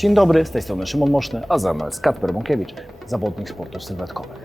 Dzień dobry, z tej strony Szymon Moszny, a za mną jest Kacper Bąkiewicz, zawodnik sportów sylwetkowych.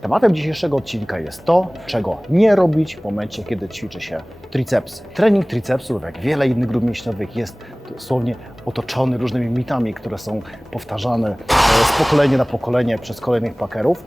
Tematem dzisiejszego odcinka jest to, czego nie robić w momencie, kiedy ćwiczy się tricepsy. Trening tricepsów, jak wiele innych grup mięśniowych, jest dosłownie otoczony różnymi mitami, które są powtarzane e, z pokolenia na pokolenie przez kolejnych pakerów.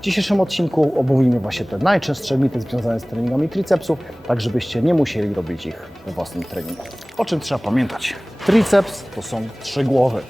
W dzisiejszym odcinku omówimy właśnie te najczęstsze mity związane z treningami tricepsów, tak żebyście nie musieli robić ich we własnym treningu. O czym trzeba pamiętać? Triceps to są trzy głowy.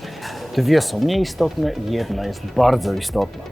Dwie są nieistotne jedna jest bardzo istotna.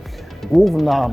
Główna,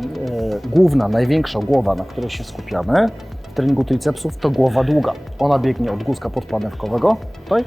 e, główna, największa głowa, na której się skupiamy w treningu tricepsów, to głowa długa. Ona biegnie od guzka podplanewkowego, tutaj,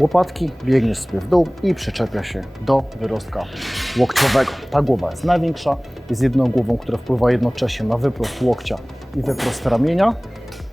łopatki, biegnie sobie w dół i przyczepia się do wyrostka łokciowego. Ta głowa jest największa, jest jedną głową, która wpływa jednocześnie na wyprost łokcia i wyprost ramienia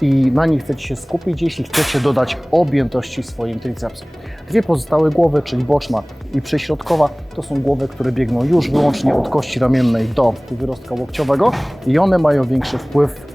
i na niej chcecie się skupić, jeśli chcecie dodać objętości swoim tricepsom. Dwie pozostałe głowy, czyli boczna i przyśrodkowa, to są głowy, które biegną już wyłącznie od kości ramiennej do wyrostka łokciowego i one mają większy wpływ,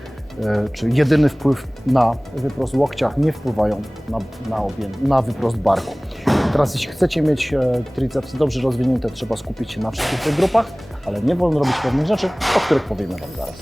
czy jedyny wpływ na wyprost łokcia, nie wpływają na, na, obję- na wyprost barku. Teraz jeśli chcecie mieć e, tricepsy dobrze rozwinięte, trzeba skupić się na wszystkich tych grupach, ale nie wolno robić pewnych rzeczy, o których powiemy Wam zaraz.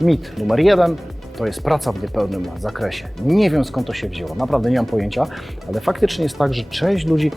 Mit numer jeden to jest praca w niepełnym zakresie. Nie wiem skąd to się wzięło, naprawdę nie mam pojęcia, ale faktycznie jest tak, że część ludzi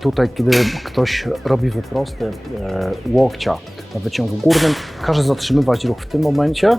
tutaj, kiedy ktoś robi wyprosty e, łokcia na wyciągu górnym, każe zatrzymywać ruch w tym momencie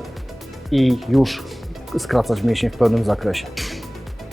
i już skracać mięsień w pełnym zakresie.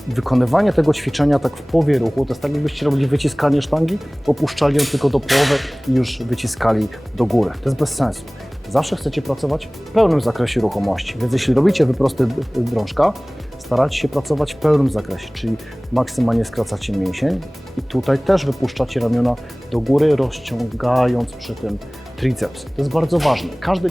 Wykonywanie tego ćwiczenia tak w połowie ruchu, to jest tak jakbyście robili wyciskanie sztangi, opuszczali ją tylko do połowy i już wyciskali do góry. To jest bez sensu. Zawsze chcecie pracować w pełnym zakresie ruchomości, więc jeśli robicie wyprosty drążka, staracie się pracować w pełnym zakresie, czyli maksymalnie skracacie mięsień i tutaj też wypuszczacie ramiona do góry, rozciągając przy tym triceps. To jest bardzo ważne. Każde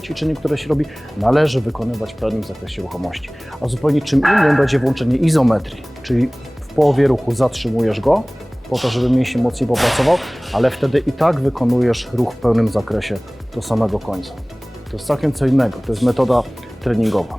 ćwiczenie, które się robi, należy wykonywać w pełnym zakresie ruchomości. A zupełnie czym innym będzie włączenie izometrii, czyli w połowie ruchu zatrzymujesz go, po to, żeby mięsień mocniej popracował, ale wtedy i tak wykonujesz ruch w pełnym zakresie do samego końca. To jest całkiem co innego. To jest metoda treningowa,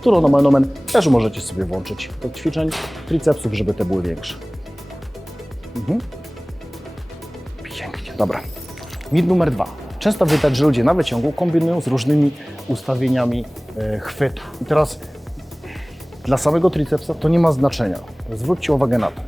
którą nomen omen też możecie sobie włączyć do ćwiczeń tricepsów, żeby te były większe. Mhm. Pięknie, dobra. Mit numer dwa. Często widać, że ludzie na wyciągu kombinują z różnymi ustawieniami e, chwytu. I teraz dla samego tricepsa to nie ma znaczenia. Zwróćcie uwagę na to.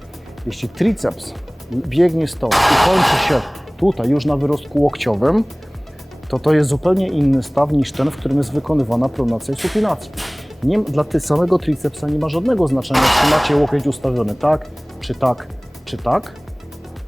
Jeśli triceps biegnie stąd i kończy się tutaj już na wyrostku łokciowym, to to jest zupełnie inny staw niż ten, w którym jest wykonywana pronacja i supinacja. Nie, dla samego tricepsa nie ma żadnego znaczenia, czy macie łokieć ustawiony tak, czy tak, czy tak,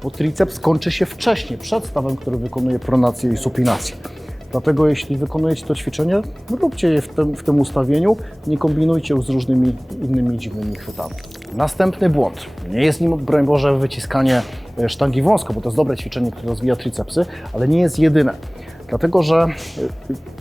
bo triceps kończy się wcześniej, przed stawem, który wykonuje pronację i supinację. Dlatego jeśli wykonujecie to ćwiczenie, róbcie je w tym, w tym ustawieniu, nie kombinujcie z różnymi innymi dziwnymi chwytami. Następny błąd. Nie jest nim, broń Boże, wyciskanie e, sztangi wąsko, bo to jest dobre ćwiczenie, które rozwija tricepsy, ale nie jest jedyne. Dlatego, że e,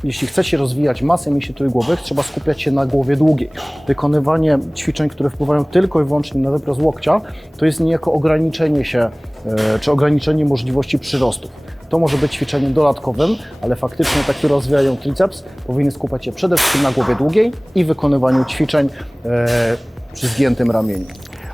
jeśli chcecie rozwijać masę mięśni trójgłowych, trzeba skupiać się na głowie długiej. Wykonywanie ćwiczeń, które wpływają tylko i wyłącznie na wyprost łokcia, to jest niejako ograniczenie się, e, czy ograniczenie możliwości przyrostów. To może być ćwiczeniem dodatkowym, ale faktycznie te, które rozwijają triceps, powinny skupiać się przede wszystkim na głowie długiej i wykonywaniu ćwiczeń e, przy zgiętym ramieniu.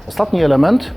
Ostatni element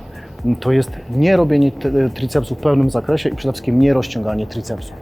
m, to jest nie robienie t- tricepsów w pełnym zakresie i przede wszystkim nie rozciąganie tricepsów.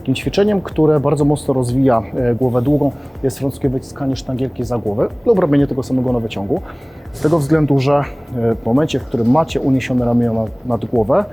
Takim ćwiczeniem, które bardzo mocno rozwija e, głowę długą, jest francuskie wyciskanie sztangielki za głowę lub robienie tego samego na wyciągu. Z tego względu, że e, w momencie, w którym macie uniesione ramiona nad, głowę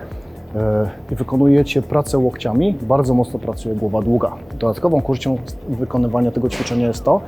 e, i wykonujecie pracę łokciami, bardzo mocno pracuje głowa długa. Dodatkową korzyścią wykonywania tego ćwiczenia jest to,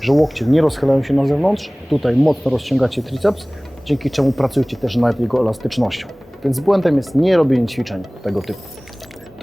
że łokcie nie rozchylają się na zewnątrz, tutaj mocno rozciągacie triceps, dzięki czemu pracujecie też nad jego elastycznością. Więc błędem jest nie robienie ćwiczeń tego typu.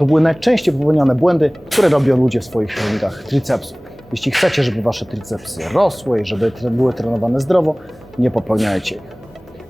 To były najczęściej popełniane błędy, które robią ludzie w swoich treningach tricepsów. Jeśli chcecie, żeby wasze tricepsy rosły i żeby były trenowane zdrowo, nie popełniajcie ich.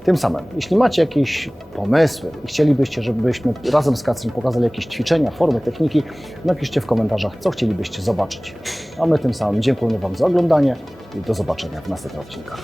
Tym samym, jeśli macie jakieś pomysły i chcielibyście, żebyśmy razem z Kacrem pokazali jakieś ćwiczenia, formy, techniki, napiszcie w komentarzach, co chcielibyście zobaczyć. A my tym samym dziękujemy Wam za oglądanie i do zobaczenia w następnych odcinkach.